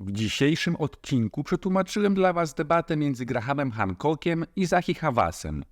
W dzisiejszym odcinku przetłumaczyłem dla Was debatę między Grahamem Hancockiem i Zahi Hawasem.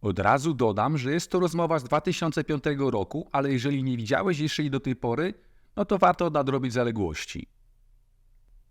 Od razu dodam, że jest to rozmowa z 2005 roku, ale jeżeli nie widziałeś jeszcze jej do tej pory, no to warto nadrobić zaległości.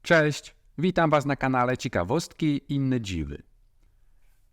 Cześć, witam Was na kanale Ciekawostki i inne dziwy.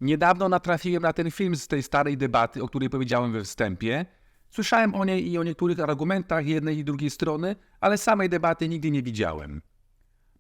Niedawno natrafiłem na ten film z tej starej debaty, o której powiedziałem we wstępie. Słyszałem o niej i o niektórych argumentach jednej i drugiej strony, ale samej debaty nigdy nie widziałem.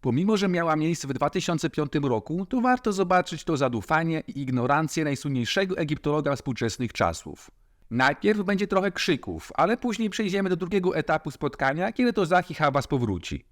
Pomimo, że miała miejsce w 2005 roku, to warto zobaczyć to zadufanie i ignorancję najsłynniejszego egiptologa współczesnych czasów. Najpierw będzie trochę krzyków, ale później przejdziemy do drugiego etapu spotkania, kiedy to Zahi Habas powróci.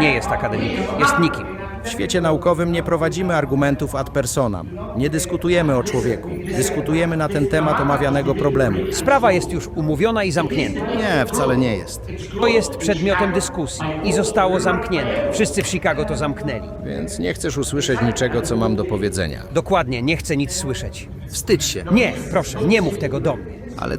Nie jest akademikiem, jest nikim. W świecie naukowym nie prowadzimy argumentów ad personam. Nie dyskutujemy o człowieku. Dyskutujemy na ten temat omawianego problemu. Sprawa jest już umówiona i zamknięta. Nie, wcale nie jest. To jest przedmiotem dyskusji i zostało zamknięte. Wszyscy w Chicago to zamknęli. Więc nie chcesz usłyszeć niczego, co mam do powiedzenia. Dokładnie, nie chcę nic słyszeć. Wstydź się. Nie, proszę, nie mów tego do mnie. Ale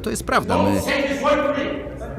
to jest prawda. My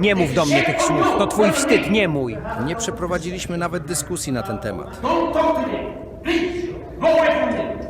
Nie mów do mnie tych słów. To twój wstyd, nie mój. nie przeprowadziliśmy nawet dyskusji na ten temat.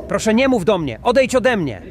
Proszę, nie mów do mnie. Odejdź ode mnie.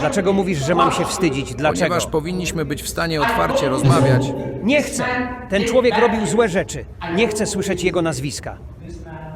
Dlaczego mówisz, że mam się wstydzić? Dlaczego? Ponieważ powinniśmy być w stanie otwarcie rozmawiać. Nie chcę. Ten człowiek robił złe rzeczy. Nie chcę słyszeć jego nazwiska.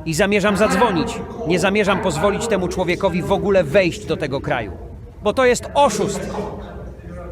I zamierzam zadzwonić. Nie zamierzam pozwolić temu człowiekowi w ogóle wejść do tego kraju. Bo to jest oszust.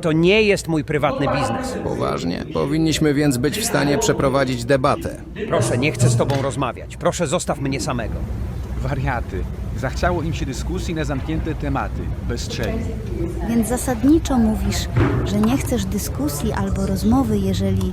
To nie jest mój prywatny biznes. Poważnie. Powinniśmy więc być w stanie przeprowadzić debatę. Proszę, nie chcę z tobą rozmawiać. Proszę, zostaw mnie samego. Wariaty. Zachciało im się dyskusji na zamknięte tematy, bezczelnie. Więc zasadniczo mówisz, że nie chcesz dyskusji albo rozmowy, jeżeli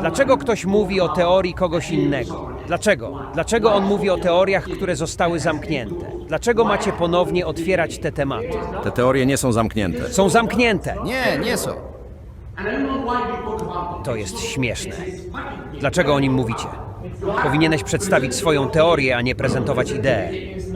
Dlaczego ktoś mówi o teorii kogoś innego? Dlaczego? Dlaczego on mówi o teoriach, które zostały zamknięte? Dlaczego macie ponownie otwierać te tematy? Te teorie nie są zamknięte. Są zamknięte. Nie, nie są. To jest śmieszne. Dlaczego o nim mówicie? Powinieneś przedstawić swoją teorię, a nie prezentować ideę.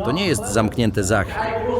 To nie jest zamknięte zach.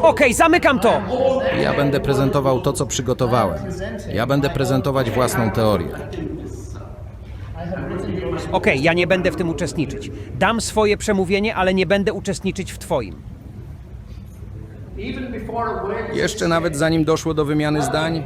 Okej, zamykam to! Ja będę prezentował to, co przygotowałem. Ja będę prezentować własną teorię. Okej, ja nie będę w tym uczestniczyć. Dam swoje przemówienie, ale nie będę uczestniczyć w twoim. Jeszcze nawet zanim doszło do wymiany zdań,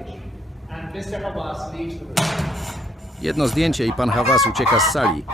jedno zdjęcie i pan Hawas ucieka z sali.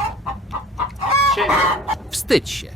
Wstydź się.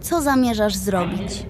co zamierzasz zrobić?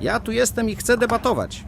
Ja tu jestem i chcę debatować.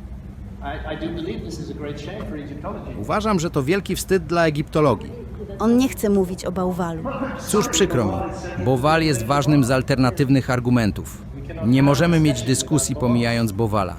Uważam, że to wielki wstyd dla egiptologii. On nie chce mówić o bałwalu. Cóż przykro mi, Bowal jest ważnym z alternatywnych argumentów. Nie możemy mieć dyskusji pomijając Bowala.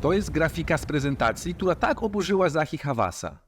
To jest grafika z prezentacji, która tak oburzyła Zahi Hawasa.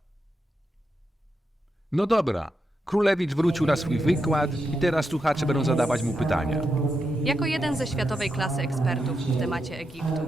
No dobra, Królewicz wrócił na swój wykład i teraz słuchacze będą zadawać mu pytania. Jako jeden ze światowej klasy ekspertów w temacie Egiptu,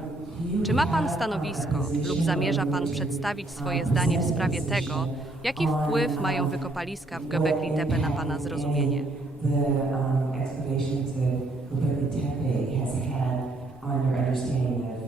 czy ma Pan stanowisko lub zamierza Pan przedstawić swoje zdanie w sprawie tego, jaki wpływ mają wykopaliska w Göbekli Tepe na Pana zrozumienie? um,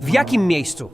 W jakim miejscu?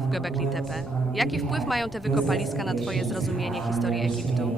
W Göbekli Tepe, jaki wpływ mają te wykopaliska na Twoje zrozumienie historii Egiptu?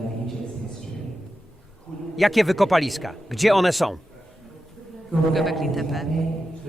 Jakie wykopaliska? Gdzie one są?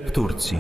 W Turcji.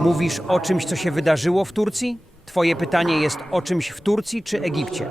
Mówisz o czymś, co się wydarzyło w Turcji? Twoje pytanie jest o czymś w Turcji czy Egipcie?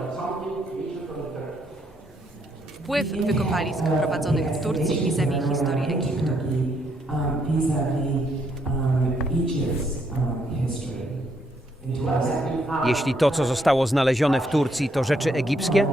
wpływ wykopalisk prowadzonych w Turcji vis-a-vis historii Egiptu. Jeśli to, co zostało znalezione w Turcji, to rzeczy egipskie?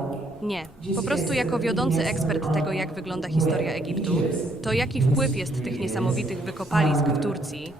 Nie. Po prostu jako wiodący ekspert tego, jak wygląda historia Egiptu, to jaki wpływ jest tych niesamowitych wykopalisk w Turcji?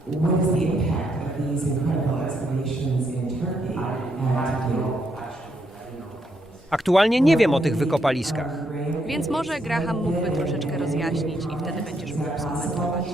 Aktualnie nie wiem o tych wykopaliskach. Więc może Graham mógłby troszeczkę rozjaśnić i wtedy będziesz mógł skomentować.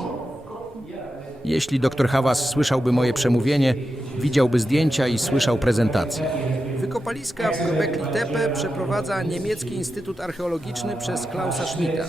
Jeśli dr Hawas słyszałby moje przemówienie, widziałby zdjęcia i słyszał prezentację. Wykopaliska w Göbekli Tepe przeprowadza Niemiecki Instytut Archeologiczny przez Klausa Schmidta.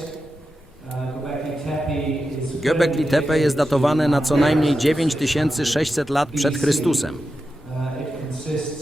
Göbekli Tepe jest datowane na co najmniej 9600 lat przed Chrystusem.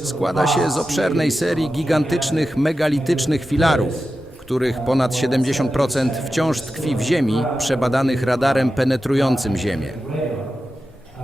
Składa się z obszernej serii gigantycznych, megalitycznych filarów, których ponad 70% wciąż tkwi w ziemi, przebadanych radarem penetrującym Ziemię.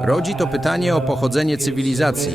Rodzi to pytanie o pochodzenie cywilizacji,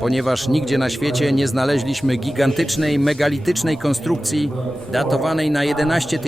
ponieważ nigdzie na świecie nie znaleźliśmy gigantycznej, megalitycznej konstrukcji datowanej na 11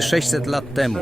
600 lat temu.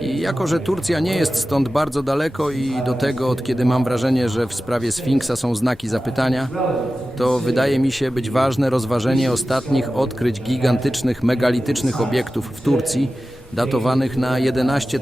I jako, że Turcja nie jest stąd bardzo daleko i do tego, od kiedy mam wrażenie, że w sprawie Sfinksa są znaki zapytania, to wydaje mi się być ważne rozważenie ostatnich odkryć gigantycznych, megalitycznych obiektów w Turcji, datowanych na 11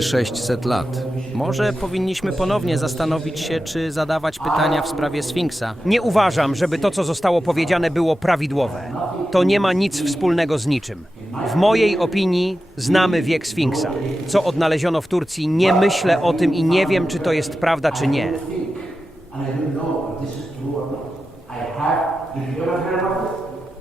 600 lat. Może powinniśmy ponownie zastanowić się, czy zadawać pytania w sprawie Sfinksa. Nie uważam, żeby to, co zostało powiedziane, było prawidłowe. To nie ma nic wspólnego z niczym. W mojej opinii znamy wiek Sfinksa. Co odnaleziono w Turcji, nie myślę o tym i nie wiem, czy to jest prawda, czy nie.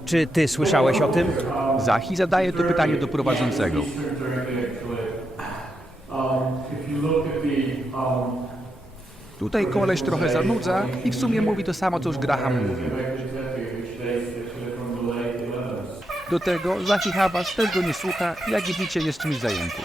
Czy ty słyszałeś o tym? Zachi zadaje to pytanie do prowadzącego. Tutaj koleś trochę zanudza i w sumie mówi to samo, co już Graham mówił. Do tego Zachi Hawass też go nie słucha, jak widzicie jest czymś zajęty.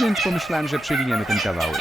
Więc pomyślałem, że przewiniemy ten kawałek.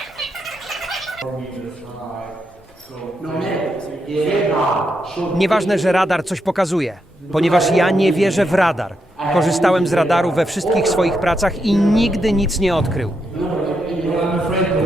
Nieważne, że radar coś pokazuje, ponieważ ja nie wierzę w radar. Korzystałem z radaru we wszystkich swoich pracach i nigdy nic nie odkrył.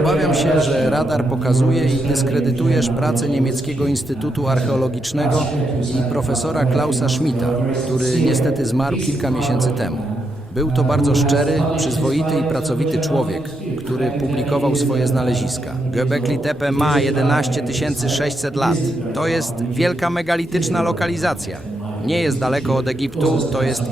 Obawiam się, że radar pokazuje i dyskredytujesz pracę niemieckiego Instytutu Archeologicznego i profesora Klausa Schmidta, który niestety zmarł kilka miesięcy temu. Był to bardzo szczery, przyzwoity i pracowity człowiek, który publikował swoje znaleziska. Göbekli Tepe ma 11 600 lat. To jest wielka megalityczna lokalizacja. Nie jest daleko od Egiptu, to jest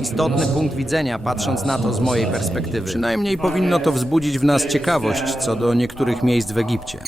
istotny punkt widzenia, patrząc na to z mojej perspektywy. Przynajmniej powinno to wzbudzić w nas ciekawość co do niektórych miejsc w Egipcie.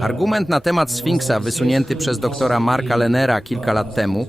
Argument na temat Sfinksa wysunięty przez doktora Marka Lenera kilka lat temu,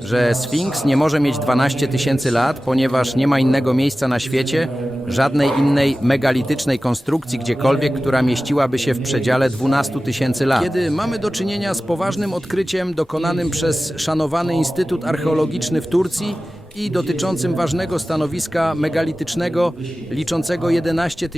że Sfinks nie może mieć 12 tysięcy lat, ponieważ nie ma innego miejsca na świecie, żadnej innej megalitycznej konstrukcji gdziekolwiek, która mieściłaby się w przedziale 12 tysięcy lat. Kiedy mamy do czynienia z poważnym odkryciem dokonanym przez szanowany Instytut Archeologiczny w Turcji i dotyczącym ważnego stanowiska megalitycznego liczącego 11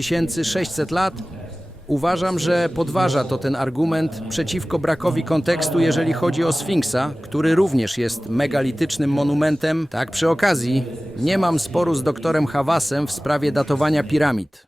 600 lat, Uważam, że podważa to ten argument przeciwko brakowi kontekstu, jeżeli chodzi o Sfinksa, który również jest megalitycznym monumentem. Tak przy okazji, nie mam sporu z doktorem Hawasem w sprawie datowania piramid.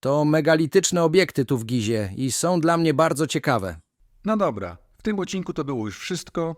To megalityczne obiekty tu w Gizie i są dla mnie bardzo ciekawe. No dobra, w tym odcinku to było już wszystko.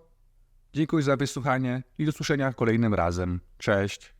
Dziękuję za wysłuchanie i do słyszenia kolejnym razem. Cześć.